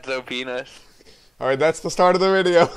So penis. All right, that's the start of the video.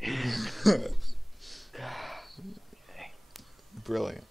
Brilliant.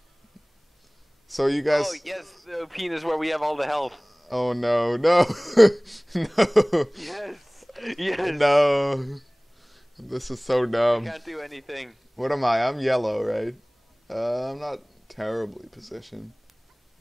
So you guys. Oh yes, the penis where we have all the health. Oh no, no, no, Yes, yes. no. This is so I dumb. can't do anything. What am I? I'm yellow, right? Uh, I'm not terribly positioned.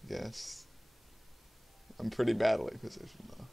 Yes. I'm pretty badly positioned though.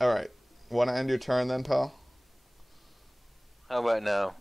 All right. Want to end your turn then, pal? How about now?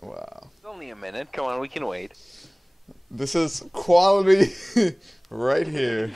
Wow. It's only a minute. Come on, we can wait. This is quality right here.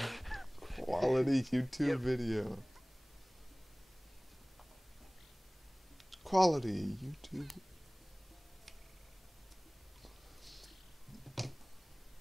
Quality YouTube Yep. video. Quality YouTube.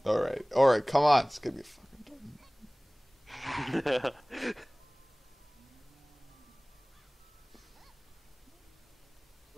All right, all right, come on, it's gonna be fucking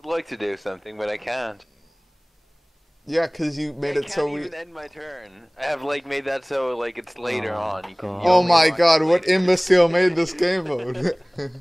Would like to do something, but I can't. Yeah, cause you made I it can't so even we. end my turn. I have like made that so like it's later Oh, on. You can, you Oh my god, what imbecile made this game mode?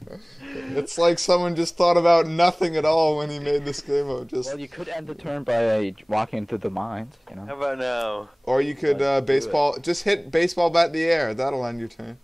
it's like someone just thought about nothing at all when he made this game mode. Just Well, you could end the turn by walking into the mines, you know. How about now? Or you could uh, baseball. Just hit baseball bat in the air. That'll end your turn.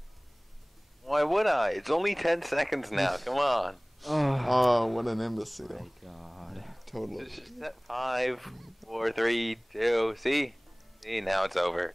Why would I? It's only ten seconds now. Come on. Oh, Oh, what an imbecile! my god. Totally. It's five, four, three, two. See, see now it's over.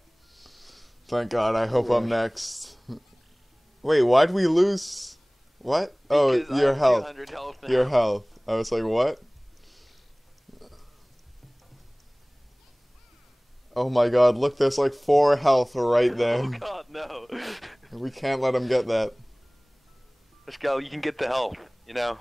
Thank God. I hope I'm next. Wait, why'd we lose? What? Oh, Because I your have health. health now. Your health. I was like, what? Oh my God! Look, there's like four health right there. Oh God, no. We can't let him get that. Let's go. You can get the health. You know.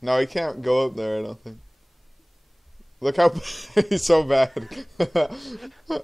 No, he can't go up there. I don't think. Look how he's so bad.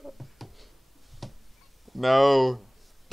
no,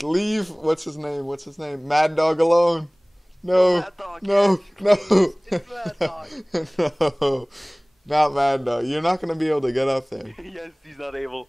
leave. What's his name? What's his name? Mad Dog alone. No, Mad Dog, no, yes, no, It's Mad Dog. no, not Mad Dog. You're not gonna be able to get up there. yes, he's not able.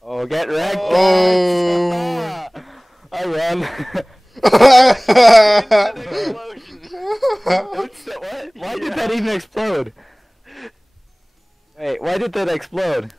Oh, get wrecked! Oh. I run. An explosion. What's that- what? Why did that even explode? Wait, why did that explode?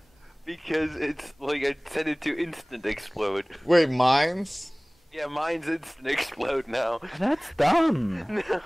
because it's like I set it to instant explode. Wait, mines? Yeah, mine's instant explode now. That's dumb. No.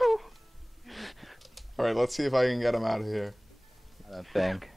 All right, let's see if I can get him out of here. I don't think.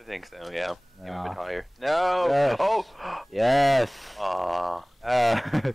I think so. Yeah. Give him a bit No. higher. No. Yes. Oh. Yes. Aw. Uh,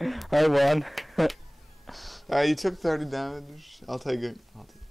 I won. Uh, you took 30 damage. I'll take it. I'll take it.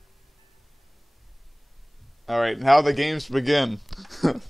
All right, now the games begin.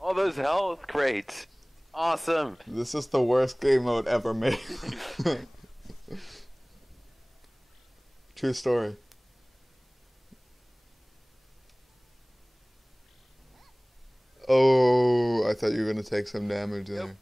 All those health crates. Awesome. this is the worst game mode ever made. True story. Oh, I thought you were gonna take some damage there. Yep.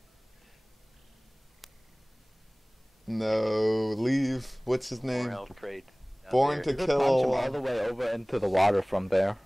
No, leave. What's his name? health crates. Born there. to You kill. punch him all the way over into the water from there.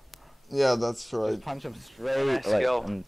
Yeah, that's right. Just punch him straight. Nice Like, skill. and,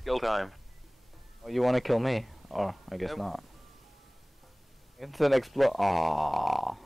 Skill time. oh, you want to kill me? Oh, I guess Nope. not. Instant explode. Aww.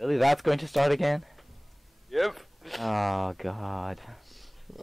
Really? That's going to start again? Yep. Oh god.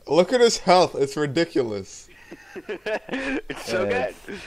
Look at his health. It's ridiculous. it's so Yes. good.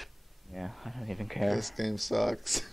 Yeah, I don't even care. This game sucks.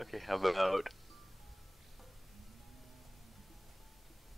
Okay, how about?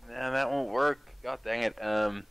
Nah, that won't work. God dang it. Um,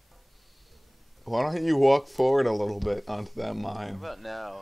Why don't you walk forward a little bit onto that mine? how about now?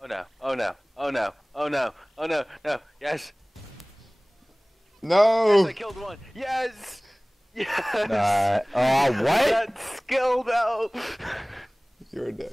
Oh no! Oh no! Oh no! Oh no! Oh no! No! Yes! No! Yes! No! I killed one. Yes! Yes! Uh, oh, what? That's skill though. You're a dick.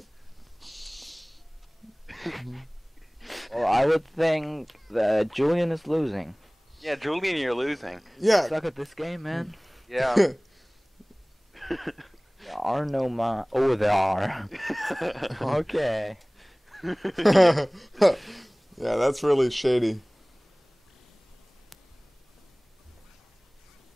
Well, I would think that Julian is losing. yeah, Julian, you're losing. Yeah. Suck at this game, man. Yeah. There are no ma- Oh, there are. okay. yeah, that's really shady.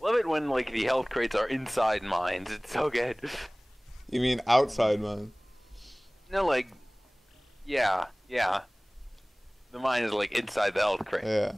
Love it. it when like the health crates are inside mines. It's so good. You mean outside mine? No, like, yeah, yeah. The mine is like inside the health crate. Yeah.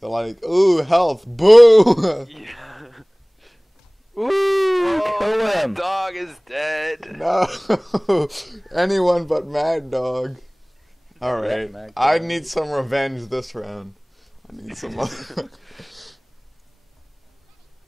They're like, ooh, health, boo! Yeah. Ooh, Oh, kill him. dog is dead. no, anyone but Mad Dog. All right, Yeah, I need some revenge this round. I need some.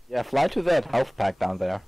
Yeah, fly to that health pack down there.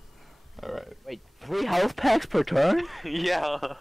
All right. Wait, three health packs per turn? yeah.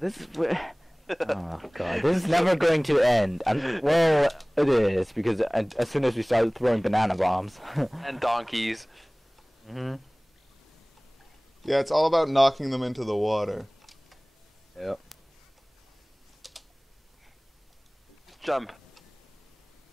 This is. wh- Oh god, this is never going to end. And, well, it is because a- as soon as we start throwing banana bombs. and donkeys. hmm Yeah, it's all about knocking them into the water. Yep. Jump.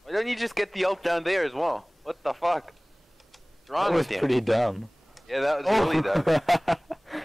Why don't you just get the elk down there as well? What the fuck? What's That wrong was with you? pretty dumb. Yeah, that was really dumb.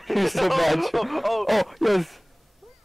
You're so bad. Oh, oh, Oh, yes.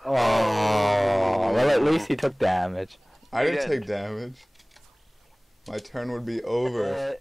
Oh, well, at least he took damage. I didn't didn't. take damage. My turn would be over. Uh,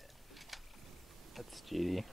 that's GD.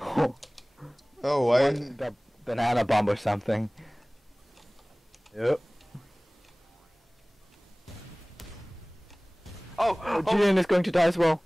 Oh, Oh, why? one banana bomb or something. Yep. Oh, Oh, oh, Julian is going to die as well.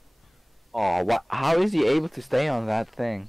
Oh, what? How is he able to stay on that thing?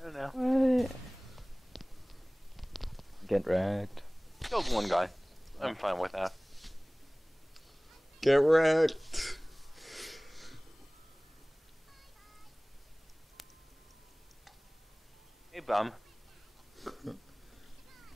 I don't know. What? Get wrecked. Killed one guy. I'm fine with that. Get wrecked. Hey, bum.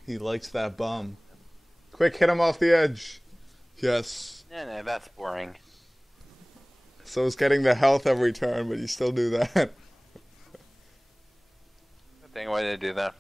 He likes that bum. Quick, hit him off the edge. Yes. No, no, that's boring. So it's getting the health every turn, but you still do that. Good thing why did I do that?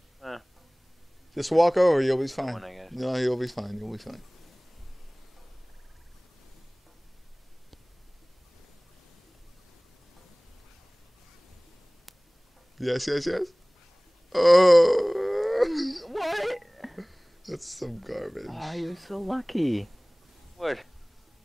Just walk over, you'll be Someone, fine. I guess. No, you'll be fine. You'll be fine. Yes, yes, yes. Oh, What? that's some garbage. Oh, you're so lucky. What?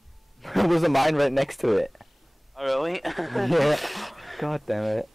there was a mine right next to it. Oh, really? yeah. God damn it.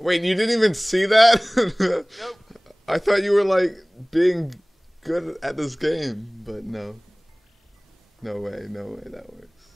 Wait, you didn't even see that? Nope. I thought you were like being good at this game, but no. No way, no way that works.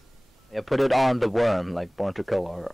Yeah, put it on the worm, like Born to Kill or.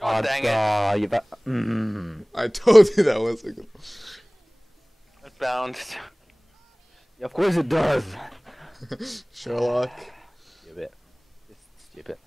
God dang it. Oh, you ba- mm. I told you that wasn't good. It bounced. Yeah, Of course it does. Sherlock. Stupid. It's stupid.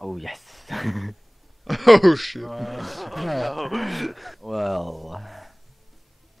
Oh yes. Oh shit. no. well,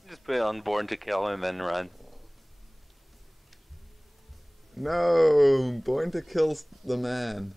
Just put it on Born to Kill him and run. No, Born to Kill the man.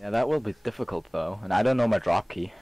yeah, that will be difficult though, and I don't know my drop key.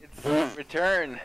It's return.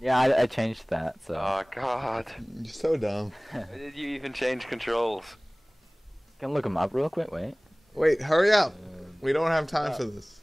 Yeah, I, I changed that, so. Oh God. You're so dumb. Why did you even change controls? Can look them up real quick. Wait. Wait, hurry up. We don't have time for this.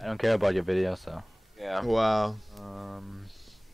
I don't care about your video, so. Yeah. Wow. Um.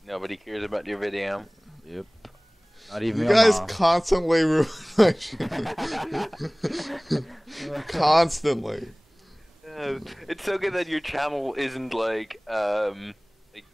Nobody cares about your video. Yep. Not even You guys mom. constantly ruin my shit. constantly. Uh, it's so good that your channel isn't like um like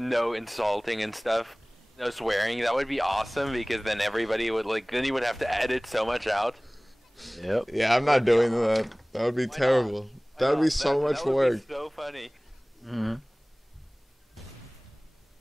no insulting and stuff, no swearing. That would be awesome because then everybody would like then you would have to edit so much out. Yep. Yeah, I'm not doing that. That would be Why terrible. Why That would be so much that would work. Be so funny. hmm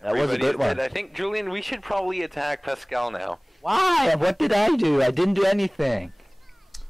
That was a Everybody- good one. but I think Julian, we should probably attack Pascal now. Why? What did I do? I didn't do anything.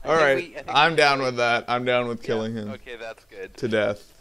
I All think right, we- I think I'm down with that. I'm down with killing Yeah, him Okay, that's good. to death.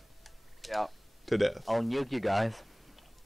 Yeah. To death. I'll nuke you guys.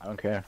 I don't care.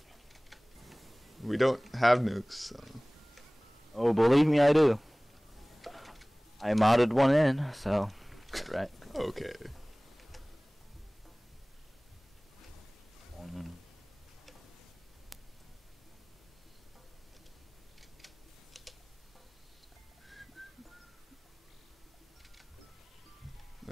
We don't have nukes. So. Oh, believe me, I do. I modded one in, so. Right. Okay. Um,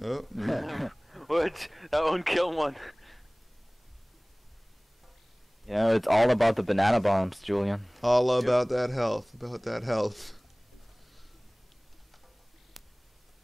Oh. What? That won't kill one. You know, it's all about the banana bombs, Julian. All about that health. About that health.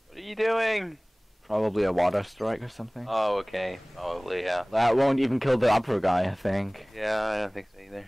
What are you doing? Probably a water strike or something. Oh, okay. Probably, yeah. That won't even kill the upper guy, I think. Yeah, I don't think so either.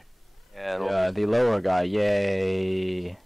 Yeah. it'll- Yeah, the lower guy, yay.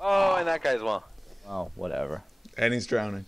Oh, and that guy as well. Oh, whatever. And he's drowning.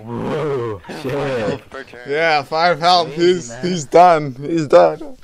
Whoa, shit. health per turn. Yeah, five health. Crazy, He's man. he's done. He's done.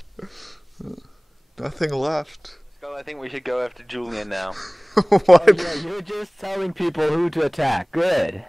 Nothing left. Skull, I think we should go after Julian now. Oh, what? yeah, you're just telling people who to attack. Good.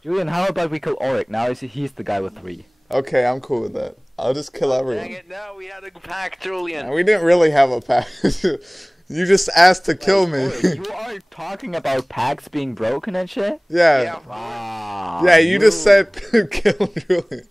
Julian, how about we kill Oric? Now he's, he's the guy with three. Okay, I'm cool with that. I'll just kill oh, Dang everyone. it, no, we had a pack, Julian. We didn't really have a pack. you just asked to kill me. Oric, you are talking about packs being broken and shit? yeah. Yeah. Wow. Yeah, you just said kill Julian.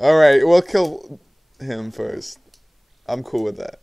All right, we'll kill him first. I'm cool with that.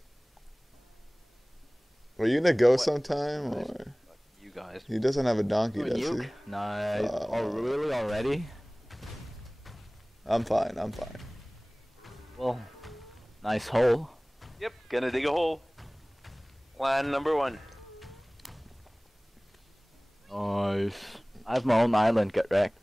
Are you gonna go What? sometime, or You guys. he doesn't have a donkey, does he? nuke? Nice. Uh, oh, really? Already? I'm fine. I'm fine. Well, nice hole. Yep, gonna dig a hole. Plan number one. Nice. I have my own island. Get wrecked.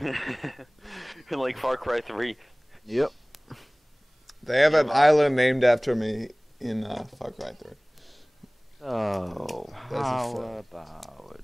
like Far Cry 3. Yep. They have an island named after me in uh, Far Cry 3. So, That's how about...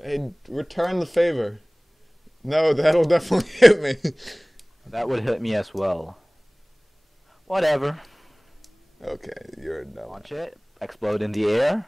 Hey, return the favor. No, that'll definitely hit me. That would hit me as well. Whatever. Okay, you're a dumb. Launch it. Explode in the air.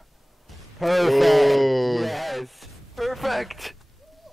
Perfect. Yes. Perfect!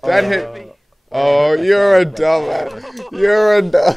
That Uh, hit Oh, you're a dumb. You're a dumb.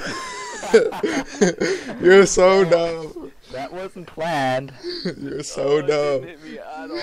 you're so dumb. That wasn't planned. You're Oh, so it didn't dumb. hit me at all.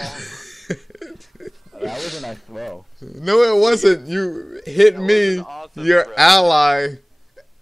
That was a nice throw. no, it wasn't. You hit That me, awesome your throw. ally,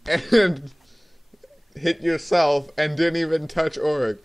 and hit yourself and didn't even touch Oric.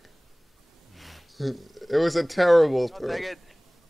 It was a terrible Oh, throw. dang it.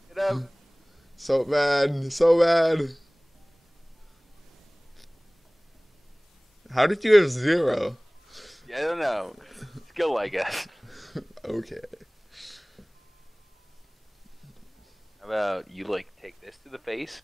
Get up. So bad, so bad. How did you have zero? Yeah, I don't know. Skill, I guess. Okay. How about you, like, take this to the face?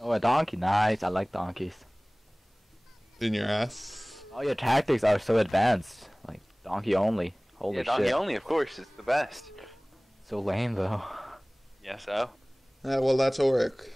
Oh, a donkey. Nice. I like donkeys. In your ass. All your tactics are so advanced. Like, donkey only. Holy yeah, donkey shit. only, of course. It's the best. So lame, though. Yeah, so. Yeah, well, that's Oric.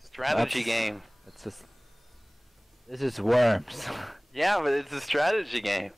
Strategy That's- game. It's just... This is worms. Yeah, but it's a strategy game.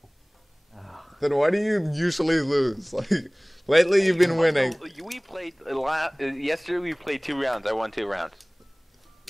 Then why do you usually lose? Like, lately you've been winning. We played a lot. uh, Yesterday we played two rounds. I won two rounds.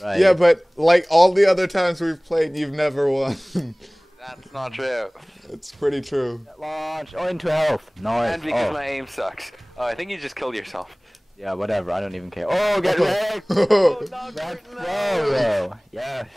right. Yeah, but like all the other times we've played, you've never won. That's not true. it's pretty true. Launch. Oh, into health. Nice. And because oh. my aim sucks. Oh, I think you just killed yourself. Yeah, whatever. I don't even care. Oh, get wrecked. Oh, not That's no. throw. Yes.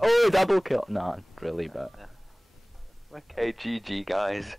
Oh, double kill. Not really, but... Okay, GG, guys.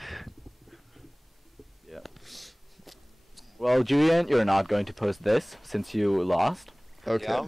Yeah. Well, Julian, you're not going to post this since you lost. okay. Yeah.